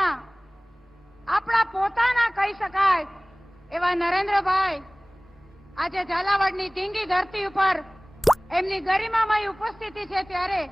ગરીબીમાં આપણા પોતાના કહી શકાય એવા નરેન્દ્રભાઈ, આજે ઝાલાવાડની ધીંગી ધરતી ઉપર એમની ગરિમામય ઉપસ્થિતિ છે ત્યારે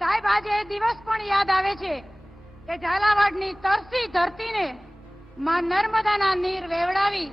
સાહેબ, આજે દિવસ પણ યાદ આવે છે કે ઝાલાવાડની તરસી ધરતીને માં નર્મદાના નીર વેવડાવી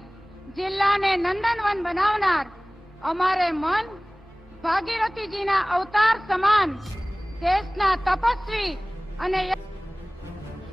જિલ્લાને નંદનવન બનાવનાર અમારે મન ભાગીરથીજીના અવતાર સમાન દેશના તપસ્વી અને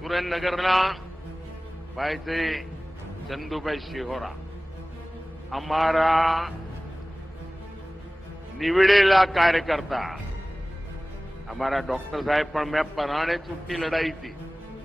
સુરેન્દ્રનગરના ભાઈ ચંદુભાઈ શિહોરા. અમારા નીવડેલા કાર્યકર્તા. અમારા ડોક્ટર સાહેબ પણ મેં પરાણે ચૂંટણી લડાઈ હતી.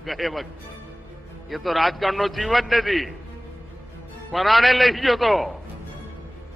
ગયે વખતે. એ તો રાજકારણનો જીવન નથી. પરાણે લઈ ગયો તો.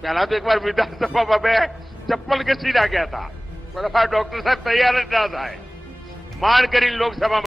પહેલા તો એકવાર વિધાનસભામાં બે ચપ્પલ ઘસી નાખ્યા હતા. પણ ડોક્ટર સાહેબ તૈયાર જ ના થાય. માંડ કરી લોકસભામાં